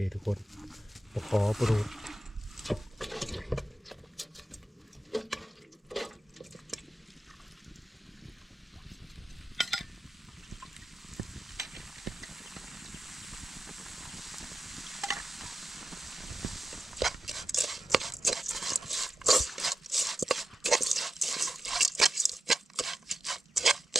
ดีเดทุกคนขอปลูก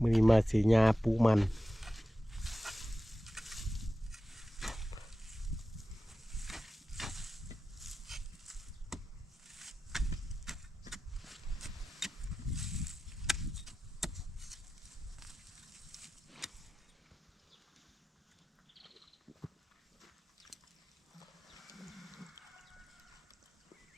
มือนี้มาสีญาปูมัน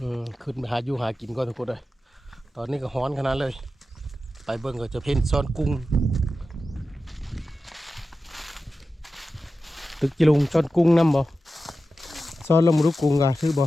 อืมขึ้นไปหาอยู่หากินก่อนทุกคนเลยตอนนี้ก็ฮ้อนขนาดเลย ไปเบิ่งก็จะเพ่นซ่อนกุ้ง ตึกจิลุงซ่อนกุ้งน้ำบ่ซ่อนลมรุกุ้งกะซื้อบ่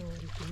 そうです。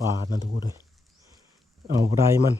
ป่านั่นทุกคนเลยเอาไรมัน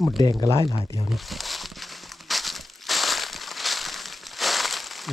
หมดแดงก็หลายหลายเดียวนี่ม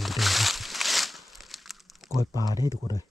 หมดแดงนะกล้วยปลาได้ทุกคนเลย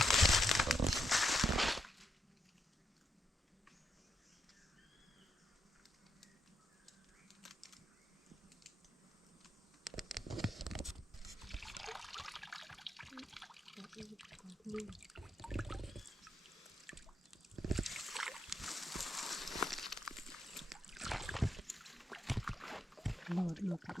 โหลดลูกอัน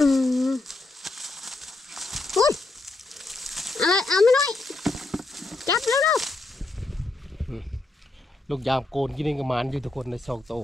อืมคุณอะไรเอาไม่น้อย จับแล้วเร็วลูกยามโกนกินเองกับหมานอยู่ทุกคนในซอกโต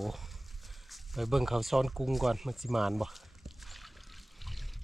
ไปเบิ่งเขาซ่อนกุ้งก่อนมันสิหมานบ่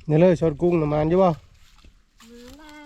นี่เลยซ่อนกุ้งนะหมานอยู่บ่มาละ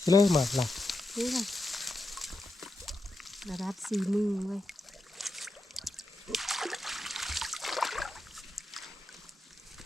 สิเลยหมานล่ะนี่ค่ะระดับสี่มือเว้ย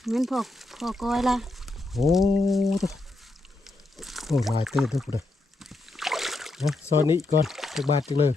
เงินพอพอก้อยละโอ้ตะ โอ้ลายเต้นทุกคนเลยนะซ้อนนี้ก่อนจักบาทจังเลย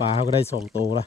ปลาเขาก็ได้สองโตวละ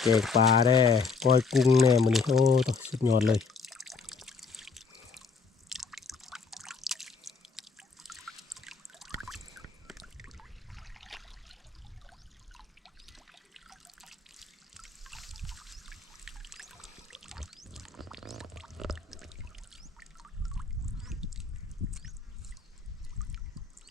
เกงปลาแน่ก้อยกุ้งแน่มันนี่โอ้ตสุดยอดเลย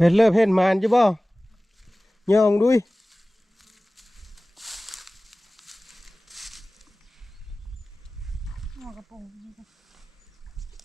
เพ็นเริ่เพ็นมานจิบ่ย่องดุย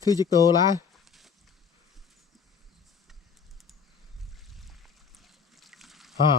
คือจิกโตละอ่า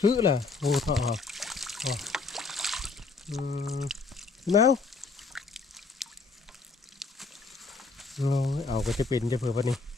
ถือละโอ้ทออืมแมวเอาก็จะเป็นจะเผื่อวันนี้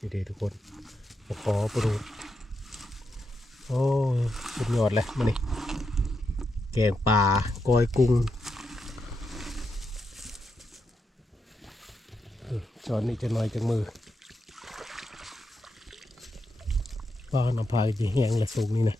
ดีเดทุกคนมาขอปลูกโอ้สุดยอดเลยมานี่แกงป่ากอยกุ้งอืมช้อนนี่จะน้อยจังมือป้าน้ำพายจะแห้งและสูงนี่นะ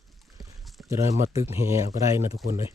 จะได้มาตึกแหเอาก็ได้นะทุกคนเลย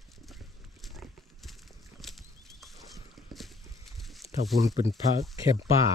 ถ้าคุณเป็นพระแคมป่า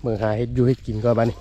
เมื่อหาเฮ็ดอยู่ให้กินก่อนบ้านี่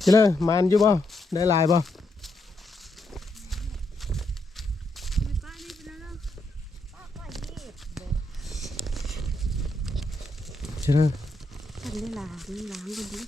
เจเลยมันอยู่บ่ได้หลายบ่เจเลยกันได้หลามหลามกันดิ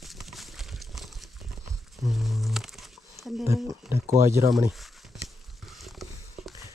อืมกันได้ได้ได้กอยอยู่แล้วมานี่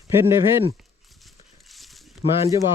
เพ่นได้เพ่นมันอยู่บ่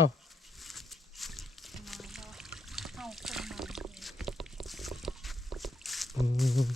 อืม มันดีกันน้อย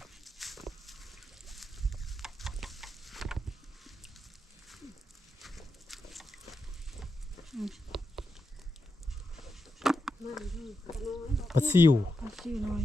ปลาซิวเอาชื่อน้อย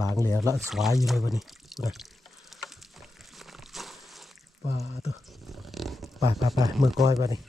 ล้างแล้วละสวายอยู่เลยวันนี้นะปลาตัวปลาปลาปลาเมื่อก้อยปลานี่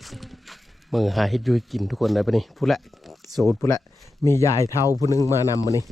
เมื่อหาเฮ็ดอยูให้กินทุกคนเลยปะนี่พูดละโสดพูดละมียายเท่าผู้หนึงมานำมานี่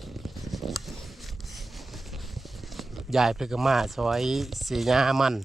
ยายเพลกมาซอยเสียญามัน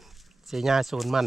เสียญาโซนมัน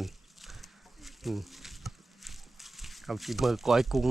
เอาจีบมือก้อยกุ้ง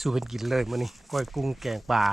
สู้เป็นกินเลยมานี่ก้อยกุ้งแกงปลา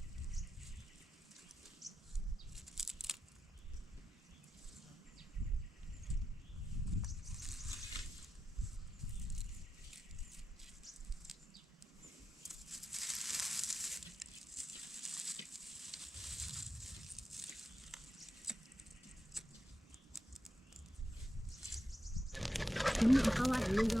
นี่เขาว่าอย่างนี้ก็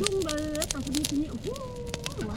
ยุ่งเลยตอนที่นี่โอ้โหว่า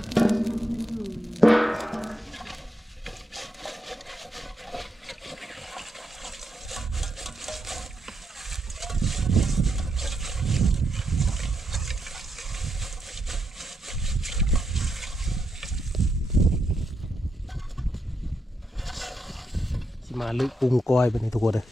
มาลึกกุ้งก้อยไปในทุกคนเลย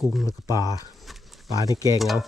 กุ้งแล้วก็ปลา ปลาในแกงเอา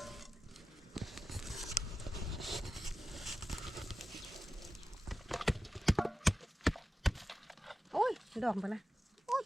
โอ้ยดอกไปละโอ้ย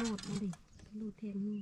ลูดมาดิลูดเทียนนี่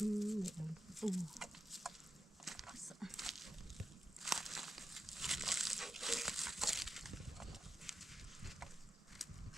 อืมอืม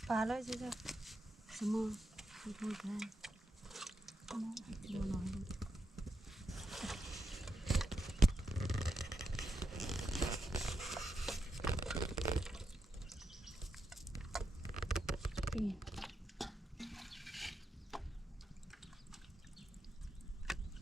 ปลาเลยสิจ้ะสมองพูดพูดได้สมองให้ตัวน้อยดู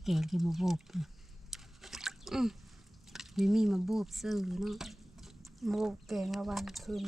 แกงที่มาโบบนะอืมไม่มีมาโบบซื้อเนาะโมแกงละวันคืน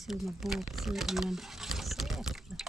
ซื้อมาโบบซื้ออันนั้นแซ่บเลย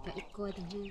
แต่อีกกล้วยต่างหาก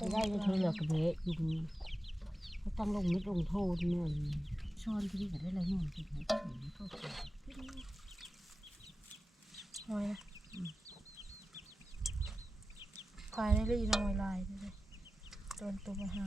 จะได้จะเธอเหลือ กระเบะยุงเขาตั้งลงมิดลงโทษเนี่ยช้อนที่นี่ก็ได้ไรนู่นที่ไหนถึงโทษหอยนะถ่ายในรีน้อยลายเลยโดนตัวมาหา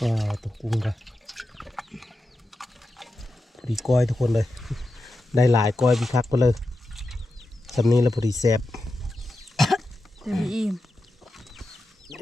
ก็ตกกุ้งกันพอดี ก้อยทุกคนเลย ได้หลายก้อยพิคักไปเลยสำนี้แล้วพอดีแซ่บเดี๋ยวอิ่ม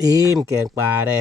อิ่มแกงปลาได้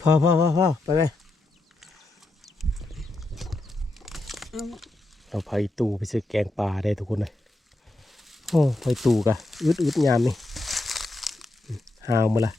พ่อพ่อพ่อพ่อไปไหมเราไผ่ตูไปซื้อแกงปลาได้ทุกคนเลยโอ้ไผ่ตูกะอึดอึดยามนี่หาวมาละ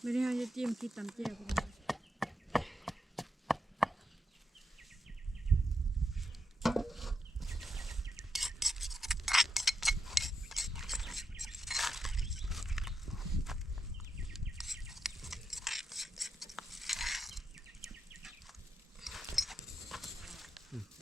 ไม่ได้เอาจะจิ้มคิดตำเจียวกัน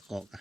เกาะกะ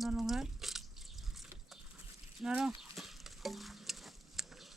นอนลงเลยนอนลง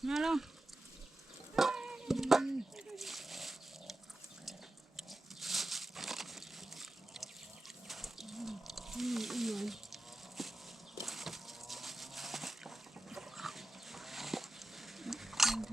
นอนลง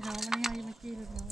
เราวันนี้เราจะมาจีบเรา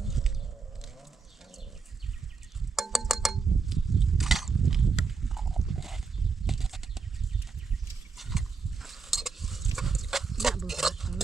น่าเบื่อเอ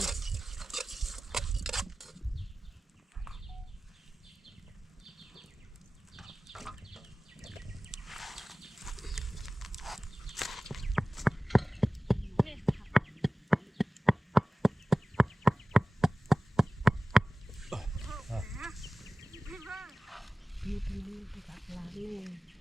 อ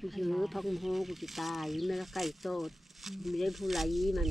กูชื่อพักมอกูจะตายแม่ละไก่โตดม่ได้ผู้ไรมัน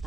ไป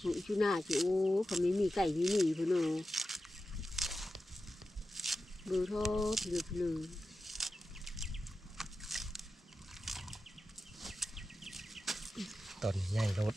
หูชูหน้าจิโอ้เขาไม่มีไก่ไม่มีพุ่นเนาะดูโทษดูพลือตอนใหญ่รถ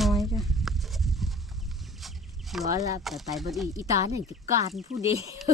น้อยจ้ะ หัวลาไปไปบดีอีตาเนี่ยจะการผู้เดียว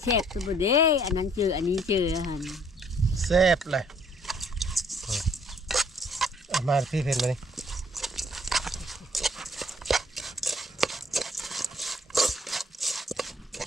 เชฟตัวบดีอันนั้นเจออันนี้เจอหันแซ่บเลยเอามาพี่เพนมานี่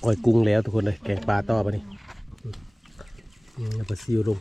ก้อยกุ้งแล้วทุกคนเลยแกงปลาต่อไปนี่อืมแล้วก็ซิวลง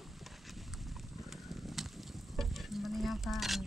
มันนี่น้ำตาล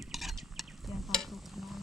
เตรียมความสุขน้อย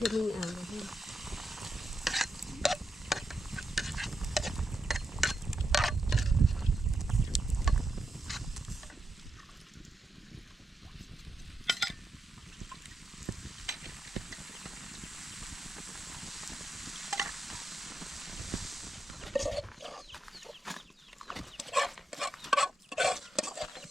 คือมึงเอาเลยพี่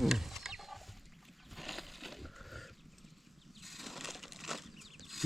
อื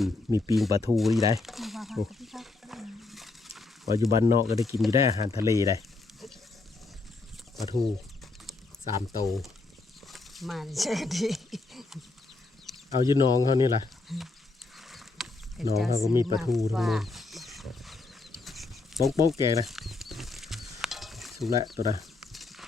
มมีปีงปลาทูอีกได้โอ้ปัจจุบันเนาะก็ได้กินอยู่ได้อาหารทะเลได้ปลาทูสามโตวมาเชื่อดีเอาอยู่น้องเขานี่ล่ะน้องเขาก็มีปลาทูทั้งหมดโป๊กโป๊กแกงนะสุกแล้วตัวนะ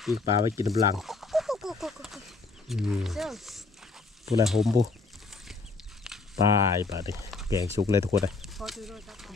ปีงปลาไว้กินน้ำลังอืมเจ้าพูดอะไรผมปู ปลายปลาดิแกงสุกเลยทุกคนเลยพอดูโรจับของ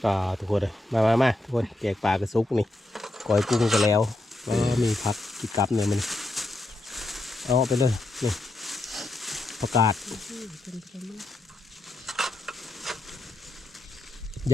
ไปลาทุกคนเลยมามามาทุกคนแกงปลากระซุกนี่กอยกุ้งกันแล้ว แล้วมีผักกิกับเนี่ยมันเอาไปเลยนี่ประกาศ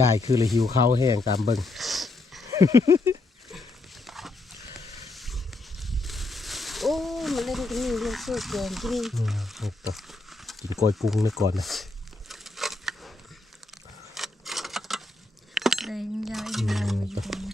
ยายคือเลยหิวข้าวแห้งตามเบิ้งโอ้ มันเล่นกันนี่เรื่องสู้เกินที่นี่อืมเอาต่อกินก้อยกุ้งนี่ก่อนนะ เลยยาวอีกนานอยู่ตรงนี้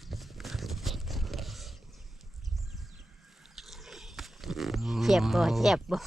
เสีย บบ่เสียบบ่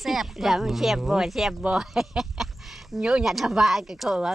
แซ่บแล้วมันเสียบบ่เสียบบ่โยนอย่าทำบายกับเขาว่า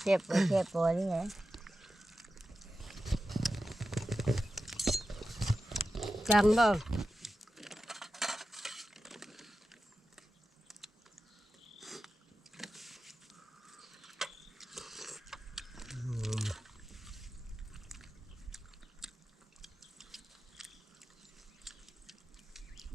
เสียบบ่เสียบบ่นี่ไงจังบ่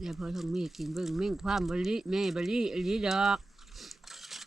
เดี๋ยวพอทงมีกินเบิ่งเม่งความบริแม่บริอลีดอก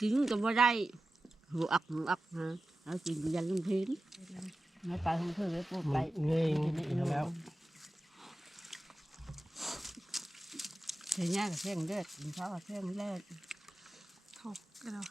กินก็บ่ได้หูอักหูอักฮะเอากินยันลุงพินไม่ไปของเธอเลยปุ๊บไปเงี้ยแล้วเฮียกับเพ่งเลือดกินข้าวกับเพ่งเลือดถกกันเนาะ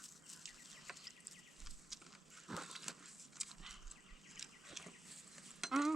อ้าว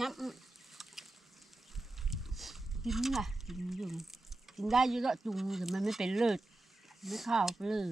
ยับกินล่ะ กินอยู่กินได้อยู่แล้วจุงแต่มันไม่เป็นเลือดไม่ข้าวไปเลย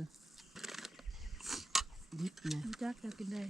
ดิบนะรู้จักจะกินได้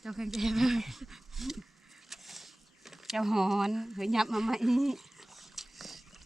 เจ้าแข็งใจมากเจ้าหอนเฮ้ยยับมาไหม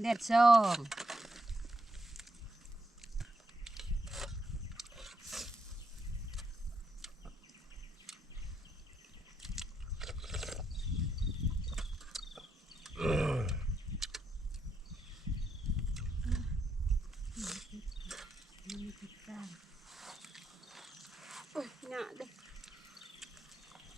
เด็ดซอง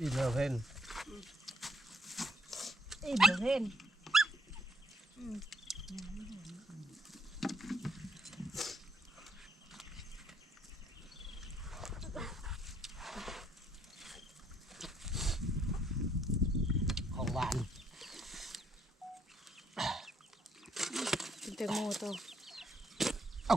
อีเมลเพ่นอีเบเรน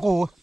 ข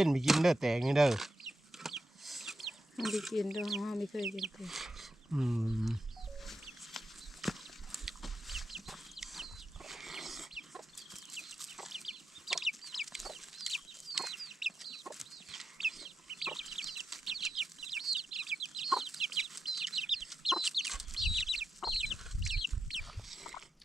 องหวานกินแตงโมตัวอากูเห็นไปกินเด้อแตงนี่เด้อไม่ได้กินด้วยห้าไม่เคยกินตัวอืม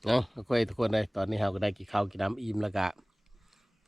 เนาะก็คุยทุกคนเลยตอนนี้เราก็ได้กินข้าวกินน้ำอิ่มแล้วก็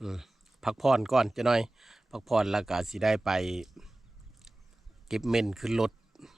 อืมพักผ่อนก่อนจะหน่อย พักผ่อนแล้วก็สิได้ไป เก็บเม่นขึ้นรถ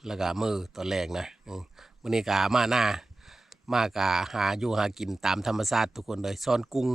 แล้วก็มือตอนแรกนะมวันนี้กามาหน้ามากาหาอยู่หากินตามธรรมชาติทุกคนเลยซ่อนกุ้ง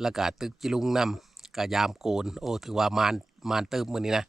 แล้วก็ตึกจิลุงนำกะยามโกน โอ้ถือว่ามานมานเติมมือนี้นะ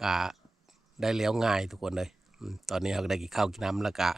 กะได้แล้วง่ายทุกคนเลยตอนนี้เราก็ได้กินข้าวกินน้ำแล้วก็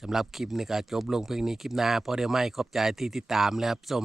สำหรับคลิปนี้ก็จบลงเพียงนี้คลิปหน้าพอเดี๋ยวไม่ขอบใจที่ติดตามแล้วครับชม